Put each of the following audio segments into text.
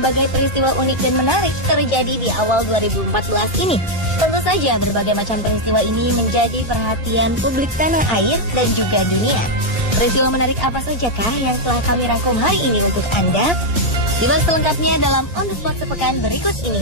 berbagai peristiwa unik dan menarik terjadi di awal 2014 ini. Tentu saja berbagai macam peristiwa ini menjadi perhatian publik tanah air dan juga dunia. Peristiwa menarik apa sajakah yang telah kami rangkum hari ini untuk Anda? Simak selengkapnya dalam On The Spot sepekan berikut ini.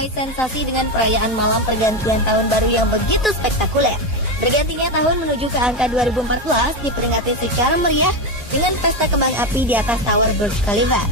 Menuai sensasi dengan perayaan malam pergantian tahun baru yang begitu spektakuler. Bergantinya tahun menuju ke angka 2014 diperingati secara meriah dengan pesta kembang api di atas Tower Burj Khalifa.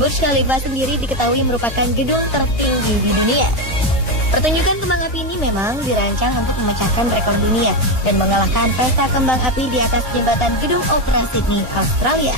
Burj Khalifa sendiri diketahui merupakan gedung tertinggi di dunia. Pertunjukan kembang api ini memang dirancang untuk memecahkan rekor dunia dan mengalahkan pesta kembang api di atas jembatan gedung Opera Sydney, Australia.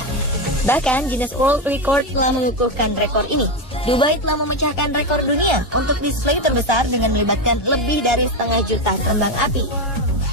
Bahkan Guinness World Record telah mengukuhkan rekor ini. Dubai telah memecahkan rekor dunia untuk display terbesar dengan melibatkan lebih dari setengah juta kembang api.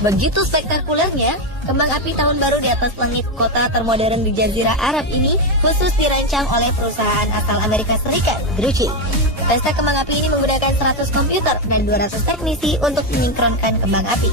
Begitu spektakulernya, kembang api tahun baru di atas langit kota termodern di Jazirah Arab ini khusus dirancang oleh perusahaan asal Amerika Serikat, Grucci. Pesta kembang api ini menggunakan 100 komputer dan 200 teknisi untuk menyingkronkan kembang api.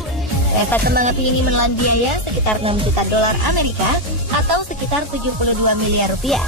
Pesta kembang api ini menelan biaya sekitar 6 juta dolar Amerika atau sekitar 72 miliar rupiah.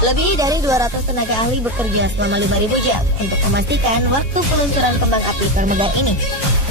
Lebih dari 200 tenaga ahli bekerja selama 5.000 jam untuk memastikan waktu peluncuran kembang api termegah ini.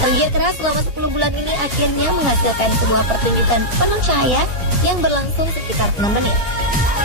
Kerja keras selama 10 bulan ini akhirnya menghasilkan sebuah pertunjukan penuh cahaya yang berlangsung sekitar 6 menit.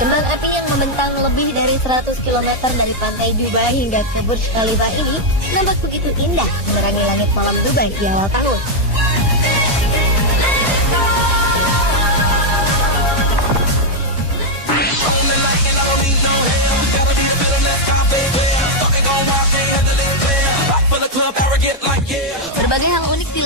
Kembang api yang membentang lebih dari 100 km dari pantai Dubai hingga ke Burj Khalifa ini nampak begitu indah menerangi langit malam Dubai di awal tahun.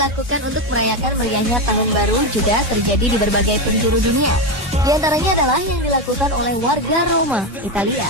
Dilakukan untuk merayakan meriahnya tahun baru juga terjadi di berbagai penjuru dunia. Di antaranya adalah yang dilakukan oleh warga Roma, Italia.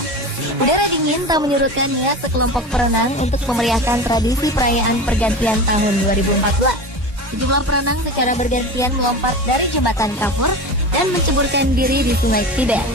Udara dingin tak menyurutkan niat sekelompok perenang untuk memeriahkan tradisi perayaan pergantian tahun 2014. Sejumlah perenang secara bergantian melompat dari jembatan kapur dan menceburkan diri di sungai Tibet.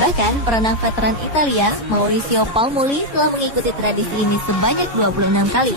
Bahkan perenang veteran Italia, Mauricio Palmoli telah mengikuti tradisi ini sebanyak 26 kali.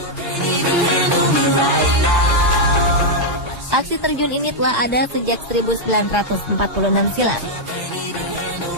Aksi terjun ini telah ada sejak 1946 silam.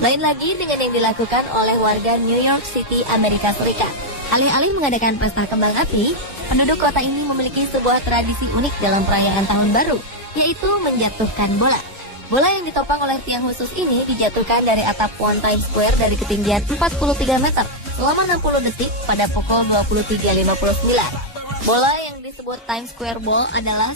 Lain lagi dengan yang dilakukan oleh warga New York City, Amerika Serikat. Alih-alih mengadakan pesta kembang api, penduduk kota ini memiliki sebuah tradisi unik dalam perayaan tahun baru, yaitu menjatuhkan bola. Bola yang ditopang oleh tiang khusus ini dijatuhkan dari atap One Times Square dari ketinggian 43 meter selama 60 detik pada pukul 23.59. Bola yang disebut Times Square Ball adalah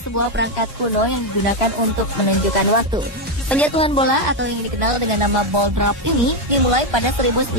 sebuah perangkat kuno yang digunakan untuk menunjukkan waktu. Penjatuhan bola atau yang dikenal dengan nama ball drop ini dimulai pada 1908.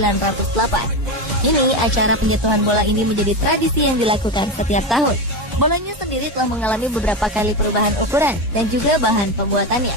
Ini acara penjatuhan bola ini menjadi tradisi yang dilakukan setiap tahun. Bolanya sendiri telah mengalami beberapa kali perubahan ukuran dan juga bahan pembuatannya.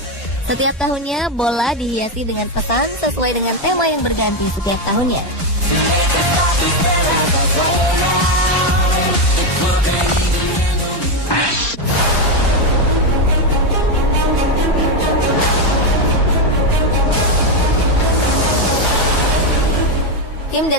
Setiap tahunnya bola dihiasi dengan pesan sesuai dengan tema yang berganti setiap tahunnya.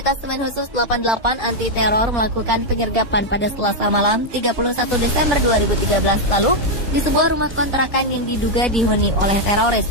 Detasemen Khusus 88 Anti Teror melakukan penyergapan pada Selasa malam 31 Desember 2013 lalu di sebuah rumah kontrakan yang diduga dihuni oleh teroris.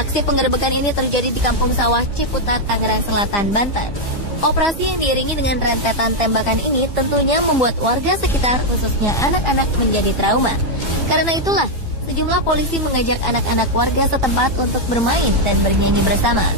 Aksi penggerbekan ini terjadi di Kampung Sawah Ciputat, Tangerang Selatan, Banten. Operasi yang diiringi dengan rentetan tembakan ini tentunya membuat warga sekitar khususnya anak-anak menjadi trauma. Karena itulah, sejumlah polisi mengajak anak-anak warga setempat untuk bermain dan bernyanyi bersama.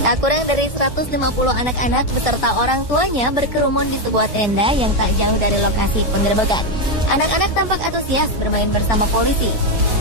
Tak kurang dari 150 anak-anak beserta orang tuanya berkerumun di sebuah tenda yang tak jauh dari lokasi penggerbekan. Anak-anak tampak antusias bermain bersama polisi.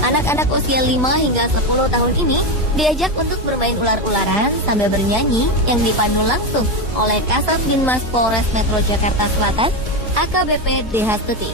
Anak-anak usia 5 hingga 10 tahun ini diajak untuk bermain ular-ularan sambil bernyanyi yang dipandu langsung oleh Kasat Binmas Polres Metro Jakarta Selatan, AKBP Dehastuti.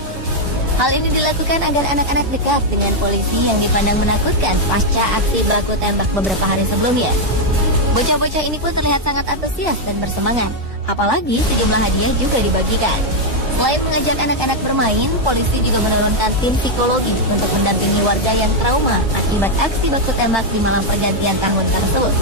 Hal ini dilakukan agar anak-anak dekat dengan polisi yang dipandang menakutkan pasca aksi baku tembak beberapa hari sebelumnya. Bocah-bocah ini pun terlihat sangat antusias dan bersemangat. Apalagi sejumlah hadiah juga dibagikan. Selain mengajak anak-anak bermain, polisi juga menurunkan tim psikologi untuk mendampingi warga yang trauma akibat aksi baku tembak di malam pergantian tahun tersebut.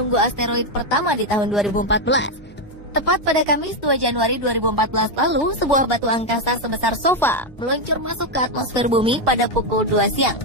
Menunggu asteroid pertama di tahun 2014. Tepat pada Kamis 2 Januari 2014 lalu, sebuah batu angkasa sebesar sofa meluncur masuk ke atmosfer bumi pada pukul 2 siang.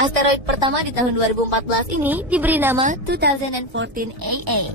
Asteroid pertama di tahun 2014 ini diberi nama 2014 AA.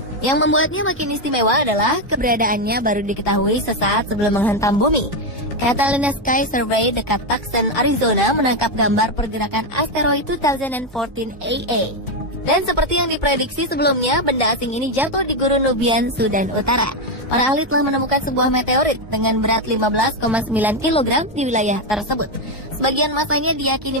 Yang membuatnya makin istimewa adalah keberadaannya baru diketahui sesaat sebelum menghantam bumi. Catalina Sky Survey dekat Tucson, Arizona menangkap gambar pergerakan asteroid 2014 AA. Dan seperti yang diprediksi sebelumnya, benda asing ini jatuh di gurun Nubian, Sudan Utara. Para ahli telah menemukan sebuah meteorit dengan berat 15,9 kg di wilayah tersebut. Sebagian masanya diyakini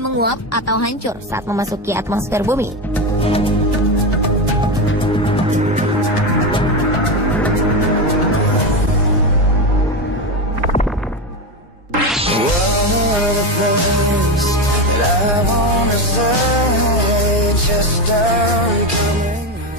menguap atau hancur saat memasuki atmosfer bumi.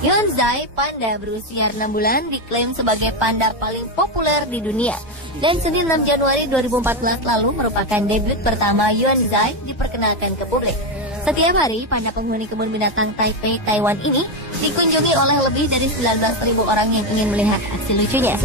Yonzai, panda berusia 6 bulan, diklaim sebagai panda paling populer di dunia. Dan Senin 6 Januari 2014 lalu merupakan debut pertama Yonzai diperkenalkan ke publik. Setiap hari, panda penghuni kebun binatang Taipei, Taiwan ini dikunjungi oleh lebih dari 19.000 orang yang ingin melihat aksi lucunya.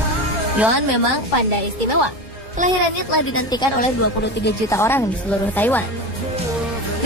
Yuan memang panda istimewa. Kelahirannya telah dinantikan oleh 23 juta orang di seluruh Taiwan.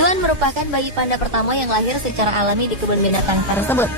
Yuan merupakan bayi panda pertama yang lahir secara alami di kebun binatang tersebut.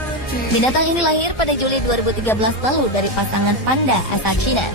Binatang ini lahir pada Juli 2013 lalu dari pasangan panda asal Cina.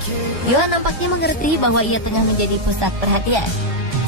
Yuan nampaknya mengerti bahwa ia tengah menjadi pusat perhatian.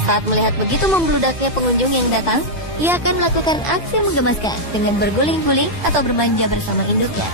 Saat melihat begitu membludaknya pengunjung yang datang, ia akan melakukan aksi menggemaskan dengan berguling-guling atau bermanja bersama induknya.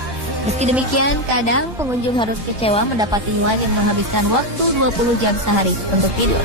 Meski demikian, kadang pengunjung harus kecewa mendapati Yuan yang menghabiskan waktu 20 jam sehari untuk tidur.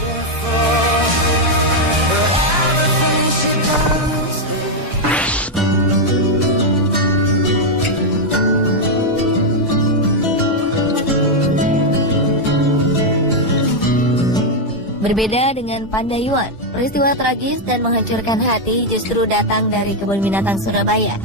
Berbeda dengan Panda Yuan, peristiwa tragis dan menghancurkan hati justru datang dari kebun binatang Surabaya.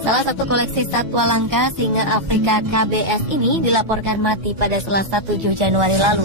Salah satu koleksi satwa langka singa Afrika KBS ini dilaporkan mati pada Selasa 7 Januari lalu.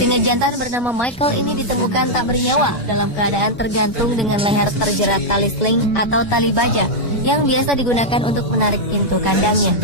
Singa jantan bernama Michael ini ditemukan tak bernyawa dalam keadaan tergantung dengan leher terjerat tali sling atau tali baja yang biasa digunakan untuk menarik pintu kandangnya.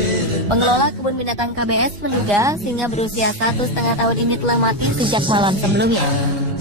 Pengelola kebun binatang KBS menduga singa berusia satu setengah tahun ini telah mati sejak malam sebelumnya.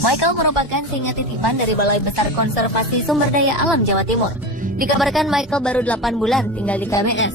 Michael merupakan singa titipan dari Balai Besar Konservasi Sumber Daya Alam Jawa Timur. Dikabarkan Michael baru 8 bulan tinggal di KBS.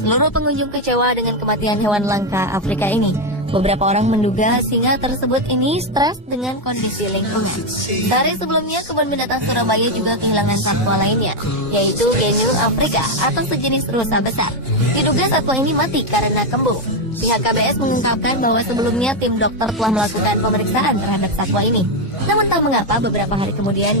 Seluruh pengunjung kecewa dengan kematian hewan langka Afrika ini. Beberapa orang menduga singa tersebut ini stres dengan kondisi lingkungan. Dari sebelumnya, kebun binatang Surabaya juga kehilangan satwa lainnya, yaitu Genu Afrika atau sejenis rusa besar. Diduga satwa ini mati karena kembung. Pihak KBS mengungkapkan bahwa sebelumnya tim dokter telah melakukan pemeriksaan terhadap satwa ini. Namun tak mengapa beberapa hari kemudian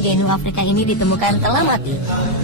genu Afrika ini ditemukan telah mati.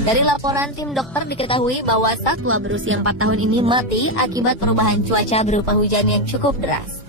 Dari laporan tim dokter diketahui bahwa satwa berusia 4 tahun ini mati akibat perubahan cuaca berupa hujan yang cukup deras.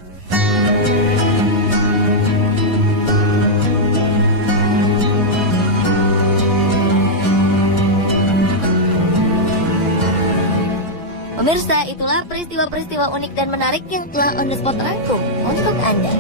Pemirsa, itulah peristiwa-peristiwa unik dan menarik yang telah On The Spot rangkum untuk Anda.